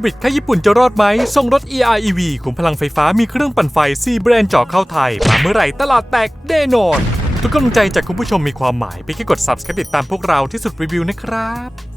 บริดแค่ญี่ปุ่นจะรอดไหมส่งรถ EREV ขุมพลังไฟฟ้ามีเครื่องปั่นไฟ 4 แบรนด์เจาะเข้าไทย มาเมื่อไหร่ตลาดแตกแน่นอน ทุกกำลังใจจากคุณผู้ชมมีความหมายไปแค่กด subscribe ติดตามพวกเราที่สุดรีวิวนะครับ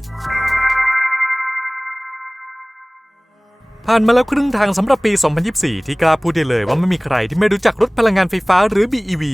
ผ่านมาแล้วครึ่งทางสำหรับปี 2024 ที่กล้าพูดได้เลยว่าไม่มีใครที่ไม่รู้จักรถพลังงานไฟฟ้าหรือ BEV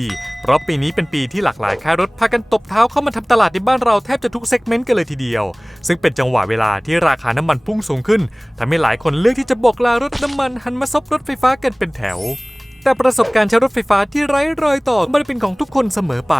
เพราะปีนี้เป็นปีที่หลากหลายค่ายรถพากันตบเท้าเข้ามาทำตลาดในบ้านเราแทบจะทุกเซกเมนต์กันเลยทีเดียว ซึ่งเป็นจังหวะเวลาที่ราคาน้ำมันพุ่งสูงขึ้นทำให้หลายคนเลือกที่จะบอกลารถน้ำมันหันมาซบรถไฟฟ้ากันเป็นแถว แต่ประสบการณ์ใช้รถไฟฟ้าที่ไร้รอยต่อไม่ได้เป็นของทุกคนเสมอไป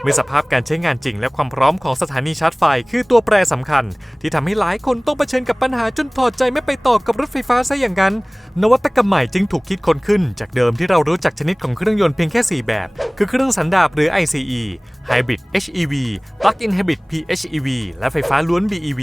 เมื่อสภาพการใช้งานจริง และความพร้อมของสถานีชาร์จไฟ คือตัวแปรสำคัญ ที่ทำให้หลายคนต้องเผชิญกับปัญหาจนถอดใจไม่ไปต่อกับรถไฟฟ้าซะอย่างนั้น นวัตกรรมใหม่จึงถูกคิดค้นขึ้น จากเดิมที่เรารู้จักชนิดของเครื่องยนต์เพียงแค่ 4 แบบ คือเครื่องสันดาปหรือ ICE Hybrid HEV Plug-in Hybrid PHEV และไฟฟ้าล้วน BEV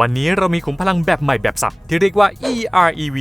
วันนี้เรามีขุมพลังแบบใหม่แบบสับที่เรียกว่า EREV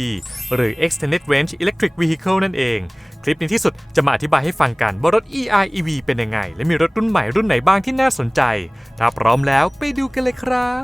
หรือ Extended Range Electric Vehicle นั่นเอง คลิปนี้ที่สุดจะมาอธิบายให้ฟังกันว่ารถ EREV เป็นยังไง และมีรถรุ่นใหม่รุ่นไหนบ้างที่น่าสนใจ ถ้าพร้อมแล้วไปดูกันเลยครับ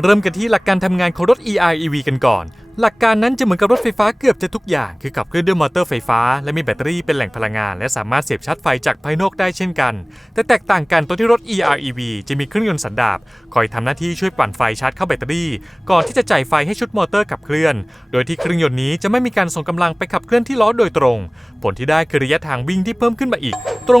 เริ่มกันที่หลักการทำงานของรถ EREV กันก่อน หลักการนั้นจะเหมือนกับรถไฟฟ้าเกือบจะทุกอย่าง คือขับเคลื่อนด้วยมอเตอร์ไฟฟ้า และมีแบตเตอรี่เป็นแหล่งพลังงาน และสามารถเสียบชาร์จไฟจากภายนอกได้เช่นกัน แต่แตกต่างกันตรงที่รถ EREV จะมีเครื่องยนต์สันดาปคอยทำหน้าที่ช่วยปั่นไฟชาร์จเข้าแบตเตอรี่ ก่อนที่จะจ่ายไฟให้ชุดมอเตอร์ขับเคลื่อน โดยที่เครื่องยนต์นี้จะไม่มีการส่งกำลังไปขับเคลื่อนที่ล้อโดยตรง ผลที่ได้คือระยะทางวิ่งที่เพิ่มขึ้นมาอีก ตรง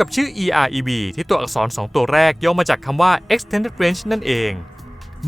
กับชื่อ EREV ที่ตัวอักษรสองตัวแรกย่อมาจากคำว่า extended range นั่นเอง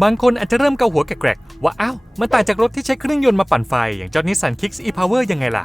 บางคนอาจจะเริ่มเกาหัวแกรกๆว่าอ้าวมันต่างจากรถที่ใช้เครื่องยนต์มาปั่นไฟอย่างเจ้า Nissan Kicks e-Power ยังไงล่ะ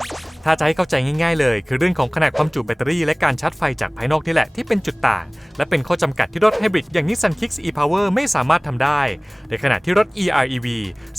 ถ้าจะให้เข้าใจง่ายๆเลย คือเรื่องของขนาดความจุแบตเตอรี่และการชาร์จไฟจากภายนอกนี่แหละที่เป็นจุดต่าง และเป็นข้อจำกัดที่รถไฮบริดอย่าง Nissan Kicks e-Power ไม่สามารถทำได้ ในขณะที่รถ EREV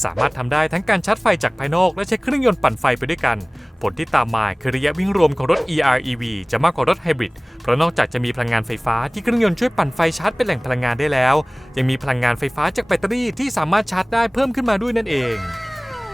สามารถทำได้ทั้งการชาร์จไฟจากภายนอก และใช้เครื่องยนต์ปั่นไฟไปด้วยกัน ผลที่ตามมาคือระยะวิ่งรวมของรถ EREV จะมากกว่ารถไฮบริดเพราะนอกจากจะมีพลังงานไฟฟ้าที่เครื่องยนต์ช่วยปั่นไฟชาร์จเป็นแหล่งพลังงานได้แล้ว ยังมีพลังงานไฟฟ้าจากแบตเตอรี่ที่สามารถชาร์จได้เพิ่มขึ้นมาด้วยนั่นเอง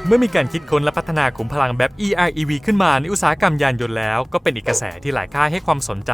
เมื่อมีการคิดค้นและพัฒนาขุมพลังแบบ EREV ขึ้นมาในอุตสาหกรรมยานยนต์แล้ว ก็เป็นอีกกระแสที่หลายค่ายให้ความสนใจ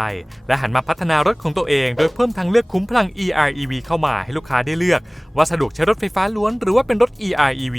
และหันมาพัฒนารถของตัวเอง โดยเพิ่มทางเลือกขุมพลัง EREV เข้ามาให้ลูกค้าได้เลือก ว่าสะดวกใช้รถไฟฟ้าล้วน หรือว่าเป็นรถ EREV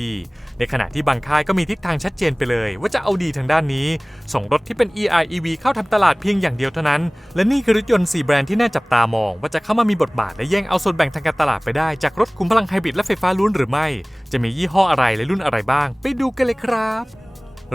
ในขณะที่บางค่ายก็มีทิศทางชัดเจนไปเลย ว่าจะเอาดีทางด้านนี้ ส่งรถที่เป็น EREV เข้าทำตลาดเพียงอย่างเดียวเท่านั้น และนี่คือรถยนต์4แบรนด์ที่น่าจับตามอง ว่าจะเข้ามามีบทบาทและแย่งเอาส่วนแบ่งทางการตลาดไปได้จากรถขุมพลังไฮบริดและไฟฟ้าล้วนหรือไม่ จะมียี่ห้ออะไรและรุ่นอะไรบ้างไปดูกันเลยครับ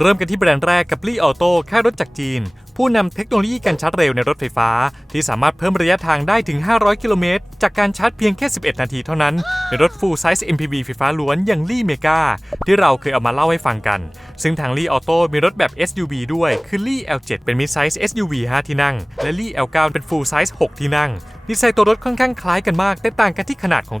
เริ่มกันที่แบรนด์แรกกับลี่ออโต้ค่ายรถจากจีน ผู้นำเทคโนโลยีการชาร์จเร็วในรถไฟฟ้า ที่สามารถเพิ่มระยะทางได้ถึง 500 กิโลเมตร จากการชาร์จเพียงแค่ 11 นาทีเท่านั้น ในรถ Full Size MPV ไฟฟ้าล้วนอย่างลี่เมกาที่เราเคยเอามาเล่าให้ฟังกัน ซึ่งทางลี่ออโต้มีรถแบบ SUV ด้วย คือลี่ L7 เป็น Mid Size SUV 5 ที่นั่ง และลี่ L9 เป็น Full Size 6 ที่นั่งดีไซน์ตัวรถค่อนข้างคล้ายกันมาก แต่ต่างกันที่ขนาดของ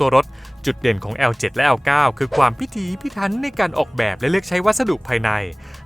ตัวรถ จุดเด่นของ L7 และ L9 คือความพิถีพิถันในการออกแบบและเลือกใช้วัสดุภายใน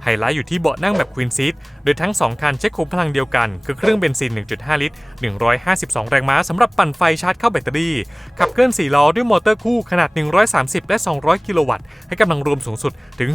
ไฮไลท์อยู่ที่เบาะนั่งแบบ Queen Seat โดยทั้ง 2 คันใช้ขุมพลังเดียวกัน คือเครื่องเบนซิน 1.5 ลิตร 152 แรงม้าสำหรับปั่นไฟชาร์จเข้าแบตเตอรี่ ขับเคลื่อน 4 ล้อด้วยมอเตอร์คู่ขนาด 130 และ 200 กิโลวัตต์ ให้กำลังรวมสูงสุดถึง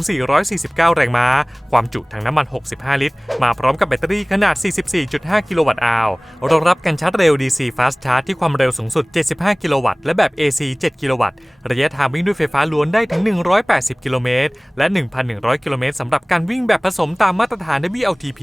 449 แรงม้า ความจุถังน้ำมัน 65 ลิตร มาพร้อมกับแบตเตอรี่ขนาด 44.5 กิโลวัตต์อาวรองรับการชาร์จเร็ว DC Fast ชาร์จที่ความเร็วสูงสุด 75 กิโลวัตต์ และแบบ AC 7 กิโลวัตต์ ระยะทางวิ่งด้วยไฟฟ้าล้วนได้ถึง 180 กิโลเมตร และ 1,100 กิโลเมตรสำหรับการวิ่งแบบผสมตามมาตรฐาน WLTP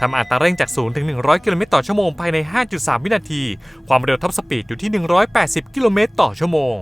ทำอัตราเร่งจาก 0 ถึง 100 กิโลเมตรต่อชั่วโมงภายใน 5.3 วินาที ความเร็วท็อปสปีดอยู่ที่ 180 กิโลเมตรต่อชั่วโมง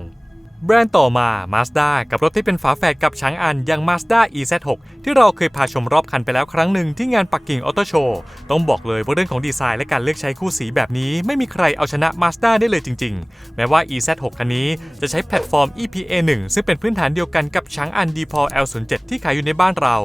แบรนด์ต่อมา Mazda กับรถที่เป็นฝาแฝดกับช้างอันอย่าง Mazda EZ6 ที่เราเคยพาชมรอบคันไปแล้วครั้งหนึ่งที่งานปักกิ่งออโตโชว์ต้องบอกเลยว่าเรื่องของดีไซน์และการเลือกใช้คู่สีแบบนี้ ไม่มีใครเอาชนะ Mazda ได้เลยจริง ๆ แม้ว่า EZ6 คันนี้จะใช้แพลตฟอร์ม EPA 1 ซึ่งเป็นพื้นฐานเดียวกันกับช้างอัน d p o L07 ที่ขายอยู่ในบ้านเรา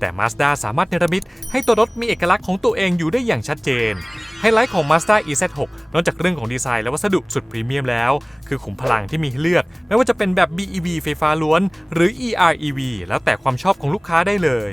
แต่ Mazda สามารถเนรมิตให้ตัวรถมีเอกลักษณ์ของตัวเองอยู่ได้อย่างชัดเจน ไฮไลท์ของ Mazda EZ6 นอกจากเรื่องของดีไซน์และวัสดุสุดพรีเมียมแล้ว คือขุมพลังที่มีให้เลือก ไม่ว่าจะเป็นแบบ BEV ไฟฟ้าล้วน หรือ EREV แล้วแต่ความชอบของลูกค้าได้เลย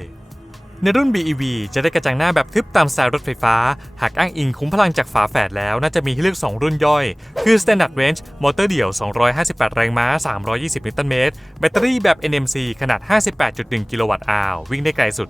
ในรุ่น BEV จะได้กระจังหน้าแบบทึบตามสไตล์รถไฟฟ้า หากอ้างอิงคุ้มพลังจากฝาแฝดแล้ว น่าจะมีให้เลือก 2 รุ่นย่อย คือ Standard Range มอเตอร์เดี่ยว 258 แรงม้า 320 นิวตันเมตร แบตเตอรี่แบบ NMC ขนาด 58.1 กิโลวัตต์อาววิ่งได้ไกลสุด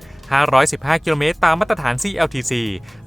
515 กิโลเมตรตามมาตรฐาน CLTC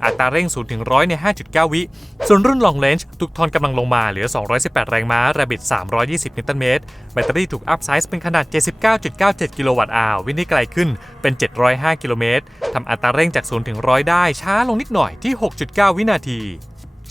อัตราเร่ง 0 ถึง 100 ใน 5.9 วิ ส่วนรุ่น Long Range ถูกทอนกำลังลงมาเหลือ 218 แรงม้า Rabbit 320 นิวตันเมตร แบตเตอรี่ถูกอัพไซส์เป็นขนาด 79.97 กิโลวัตต์อาววิ่งได้ไกลขึ้นเป็น 705 กิโลเมตรทำอัตราเร่งจาก 0 ถึง 100 ได้ช้าลงนิดหน่อยที่ 6.9 วินาที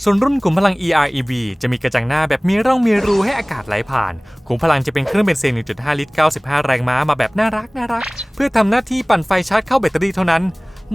ส่วนรุ่นขุมพลัง EREV จะมีกระจังหน้าแบบมีร่องมีรูให้อากาศไหลผ่าน ขุมพลังจะเป็นเครื่องเบนซิน 1.5 ลิตร 95 แรงม้ามาแบบน่ารักน่ารัก เพื่อทำหน้าที่ปั่นไฟชาร์จเข้าแบตเตอรี่เท่านั้น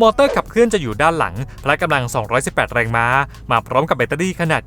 มอเตอร์ขับเคลื่อนจะอยู่ด้านหลังพละกำลัง 218 แรงม้า มาพร้อมกับแบตเตอรี่ขนาด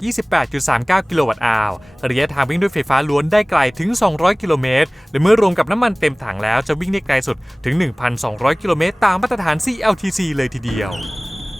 28.39 กิโลวัตต์อาวระยะทางวิ่งด้วยไฟฟ้าล้วนได้ไกลถึง 200 กิโลเมตรและเมื่อรวมกับน้ำมันเต็มถังแล้วจะวิ่งได้ไกลสุดถึง 1,200 กิโลเมตรตามมาตรฐาน CLTC เลยทีเดียว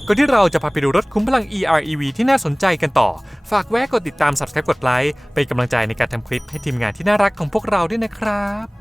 ก่อนที่เราจะพาไปดูรถคุ้มพลัง EREV ที่น่าสนใจกันต่อ ฝากแวะกดติดตาม Subscribe กดไลค์ เป็นกำลังใจในการทำคลิปให้ทีมงานที่น่ารักของพวกเราด้วยนะครับ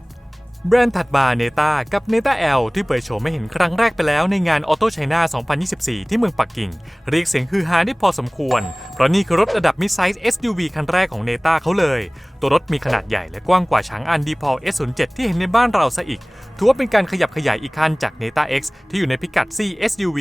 แบรนด์ถัดมาเนต้ากับเนต้า L ที่เผยโฉมไม่เห็นครั้งแรกไปแล้วในงาน Auto China 2024 ที่เมืองปักกิ่ง เรียกเสียงฮือฮาได้พอสมควร เพราะนี่คือรถระดับมิดไซส์ SUV คันแรกของเนต้าเขาเลย ตัวรถมีขนาดใหญ่และกว้างกว่าช้างอันดีพอ S07 ที่เห็นในบ้านเราซะอีก ถือว่าเป็นการขยับขยายอีกคันจาก Neta X ที่อยู่ในพิกัด C SUV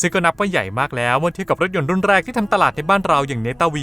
ซึ่งก็นับว่าใหญ่มากแล้วเมื่อเทียบกับรถยนต์รุ่นแรกที่ทำตลาดในบ้านเราอย่าง Neta V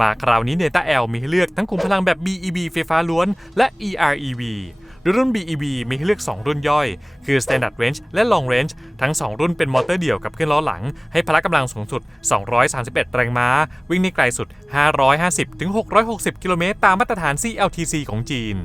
มาคราวนี้ Neta L มีให้เลือกทั้งขุมพลังแบบ BEV ไฟฟ้าล้วน และ EREV โดยรุ่น BEV มีให้เลือก 2 รุ่นย่อย คือ Standard Range และ Long Range ทั้ง 2 รุ่นเป็นมอเตอร์เดี่ยวกับเครื่องล้อหลัง ให้พละกำลังสูงสุด 231 แรงม้า วิ่งได้ไกลสุด 550-660 กิโลเมตรตามมาตรฐาน CLTC ของจีน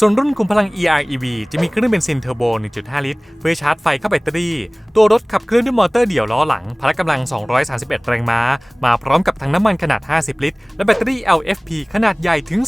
ส่วนรุ่นคุมพลัง EREV จะมีเครื่องเบนซินเทอร์โบ 1.5 ลิตร เพื่อชาร์จไฟเข้าแบตเตอรี่ ตัวรถขับเคลื่อนด้วยมอเตอร์เดี่ยวล้อหลัง พละกำลัง 231 แรงม้า มาพร้อมกับถังน้ำมันขนาด 50 ลิตร และแบตเตอรี่ LFP ขนาดใหญ่ถึง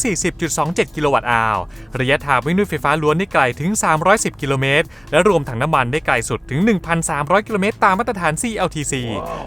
40.27 กิโลวัตต์อาวระยะทางวิ่งด้วยไฟฟ้าล้วนได้ไกลถึง 310 กิโลเมตร และรวมถังน้ำมันได้ไกลสุดถึง 1,300 กิโลเมตรตามมาตรฐาน CLTC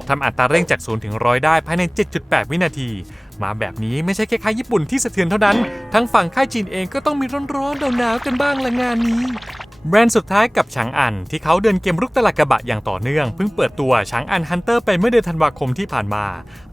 ทำอัตราเร่งจาก0ถึง100ได้ภายใน 7.8 วินาที มาแบบนี้ไม่ใช่แค่ค่ายญี่ปุ่นที่สะเทือนเท่านั้น ทั้งฝั่งค่ายจีนเองก็ต้องมีร้อนๆหนาวๆกันบ้างละงานนี้ แบรนด์สุดท้ายกับฉางอันที่เขาเดินเกมรุกตลาดกระบะอย่างต่อเนื่องเพิ่งเปิดตัวฉางอันฮันเตอร์ไปเมื่อเดือนธันวาคมที่ผ่านมา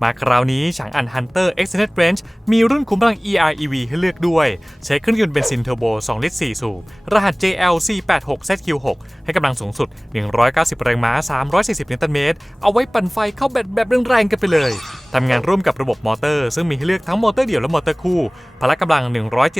มาคราวนี้ฉางอันฮันเตอร์ Extended Range มีรุ่นคุ้มพลัง EREV ให้เลือกด้วย ใช้เครื่องยนต์เบนซินเทอร์โบ 2 ลิตร 4 สูบ รหัส JL486ZQ6 ให้กำลังสูงสุด 190 แรงม้า 340 นิวตันเมตร เอาไว้ปั่นไฟเข้าแบตแบบแรงๆกันไปเลยทำงานร่วมกับระบบมอเตอร์ ซึ่งมีให้เลือกทั้งมอเตอร์เดี่ยวและมอเตอร์คู่ พละกำลัง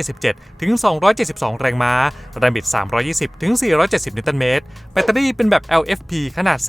177 ถึง 272 แรงม้าแรงบิด 320ถึง 470 นิวตันเมตร แบตเตอรี่เป็นแบบ LFP ขนาด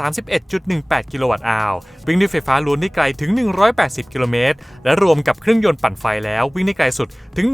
31.18 กิโลวัตต์อาววิ่งด้วยไฟฟ้าล้วนได้ไกลถึง 180 กิโลเมตร และรวมกับเครื่องยนต์ปั่นไฟแล้ววิ่งได้ไกลสุดถึง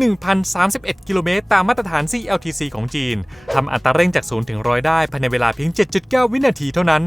1,031 กิโลเมตร ตามมาตรฐาน CLTC ของจีน ทำอัตราเร่งจาก 0 ถึง 100 ได้ภายในเวลาเพียง 7.9 วินาทีเท่านั้น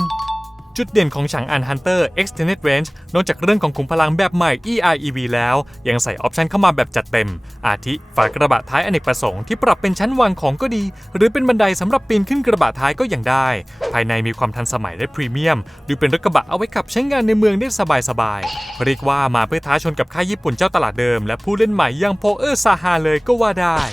จุดเด่นของฉางอัน Hunter Extended Range นอกจากเรื่องของขุมพลังแบบใหม่ EREV แล้ว ยังใส่ออปชันเข้ามาแบบจัดเต็ม อาทิฝากระบะท้ายอเนกประสงค์ที่ปรับเป็นชั้นวางของก็ดี หรือเป็นบันไดสำหรับปีนขึ้นกระบะท้ายก็ยังได้ ภายในมีความทันสมัยและพรีเมียม ดูเป็นรถกระบะเอาไว้ขับใช้งานในเมืองได้สบายๆเรียกว่ามาเพื่อท้าชนกับค่ายญี่ปุ่นเจ้าตลาดเดิม และผู้เล่นใหม่อย่างโพเออร์ซาฮาเลยก็ว่าได้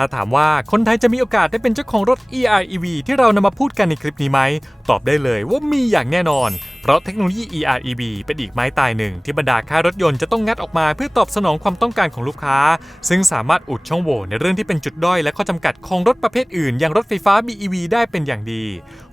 ถ้าถามว่าคนไทยจะมีโอกาสได้เป็นเจ้าของรถ EREV ที่เรานำมาพูดกันในคลิปนี้ไหม ตอบได้เลยว่ามีอย่างแน่นอน เพราะเทคโนโลยี EREV เป็นอีกไม้ตายหนึ่ง ที่บรรดาค่ายรถยนต์จะต้องงัดออกมาเพื่อตอบสนองความต้องการของลูกค้า ซึ่งสามารถอุดช่องโหว่ในเรื่องที่เป็นจุดด้อยและข้อจำกัดของรถประเภทอื่น อย่างรถไฟฟ้า BEV ได้เป็นอย่างดี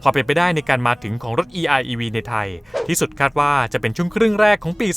ความเป็นไปได้ในการมาถึงของรถ EREV ในไทย ที่สุดคาดว่าจะเป็นช่วงครึ่งแรกของปี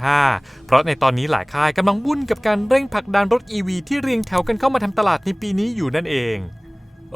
2025 เพราะในตอนนี้หลายค่ายกำลังวุ่นกับการเร่งผลักดันรถ EV ที่เรียงแถวกันเข้ามาทำตลาดในปีนี้อยู่นั่นเอง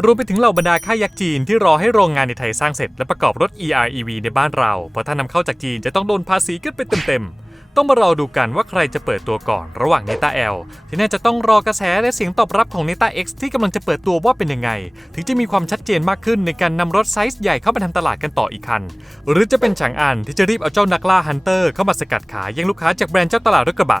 รวมไปถึงเหล่าบรรดาค่ายยักษ์จีนที่รอให้โรงงานในไทยสร้างเสร็จและประกอบรถ EREV ในบ้านเรา เพราะถ้านำเข้าจากจีนจะต้องโดนภาษีกันไปเต็มๆ ต้องมารอดูกันว่าใครจะเปิดตัวก่อนระหว่าง Neta L ที่น่าจะต้องรอกระแสและเสียงตอบรับของ Neta X ที่กำลังจะเปิดตัวว่าเป็นยังไง ถึงจะมีความชัดเจนมากขึ้นในการนำรถไซส์ใหญ่เข้ามาทำตลาดกันต่ออีกคัน หรือจะเป็นฉางอันที่จะรีบเอาเจ้านักล่าฮันเตอร์เข้ามาสกัดขายย่งลูกค้าจากแบรนด์เจ้าตลาดรถกระบะ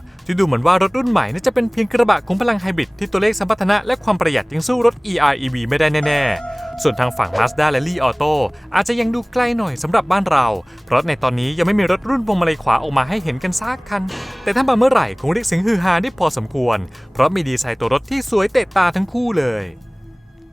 ที่ดูเหมือนว่ารถรุ่นใหม่น่าจะเป็นเพียงกระบะคุ้มพลังไฮบริดที่ตัวเลขสัมปทานะและความประหยัดยังสู้รถ EREV ไม่ได้แน่ๆส่วนทางฝั่ง Mazda และ Li Auto อาจจะยังดูใกลหน่อยสำหรับบ้านเรา เพราะในตอนนี้ยังไม่มีรถรุ่นพวงมาลัยขวาออกมาให้เห็นกันซักคัน แต่ถ้ามาเมื่อไหร่คงเรียกเสียงฮือฮาได้พอสมควร เพราะมีดีไซน์ตัวรถที่สวยเตะตาทั้งคู่เลย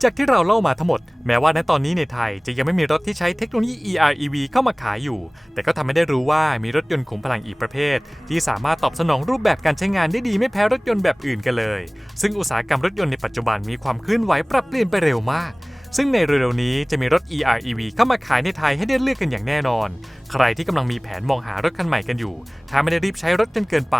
จากที่เราเล่ามาทั้งหมด แม้ว่าณตอนนี้ในไทยจะยังไม่มีรถที่ใช้เทคโนโลยี EREV เข้ามาขายอยู่ แต่ก็ทำให้ได้รู้ว่ามีรถยนต์ขุมพลังอีกประเภท ที่สามารถตอบสนองรูปแบบการใช้งานได้ดีไม่แพ้รถยนต์แบบอื่นกันเลย ซึ่งอุตสาหกรรมรถยนต์ในปัจจุบันมีความเคลื่อนไหวปรับเปลี่ยนไปเร็วมาก ซึ่งในเร็วๆนี้จะมีรถ EREV เข้ามาขายในไทยให้ได้เลือกกันอย่างแน่นอน ใครที่กำลังมีแผนมองหารถคันใหม่กันอยู่ ถ้าไม่ได้รีบใช้รถจนเกินไป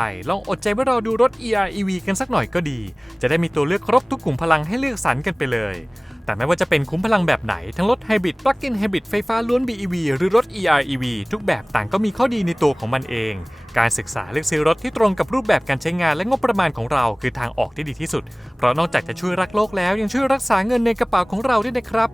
ลองอดใจไว้รอดูรถ EREV กันสักหน่อยก็ดี จะได้มีตัวเลือกครบทุกกลุ่มพลังให้เลือกสรรกันไปเลยแต่ไม่ว่าจะเป็นคุ้มพลังแบบไหน ทั้งรถไฮบริดปลั๊กอินไฮบริดไฟฟ้าล้วน BEV หรือรถ EREV ทุกแบบต่างก็มีข้อดีในตัวของมันเอง การศึกษาเลือกซื้อรถที่ตรงกับรูปแบบการใช้งานและงบประมาณของเรา คือทางออกที่ดีที่สุด เพราะนอกจากจะช่วยรักโลกแล้วยังช่วยรักษาเงินในกระเป๋าของเราด้วยนะครับ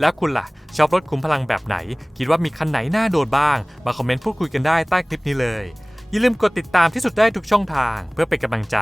แล้วคุณล่ะ ชอบรถคุ้มพลังแบบไหน คิดว่ามีคันไหนน่าโดนบ้าง มาคอมเมนต์พูดคุยกันได้ใต้คลิปนี้เลย อย่าลืมกดติดตามที่สุดได้ทุกช่องทาง เพื่อเป็นกำลังใจ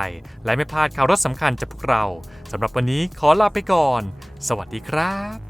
และไม่พลาดข่าวรถสำคัญจากพวกเราสำหรับวันนี้ขอลาไปก่อน สวัสดีครับ